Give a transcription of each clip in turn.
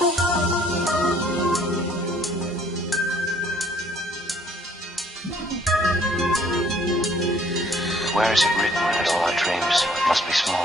Where is it written that all our dreams must be small?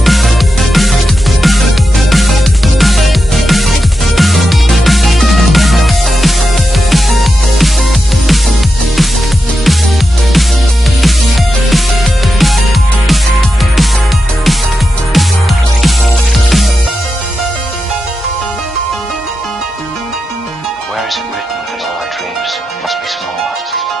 isn't written, then all our dreams must be small.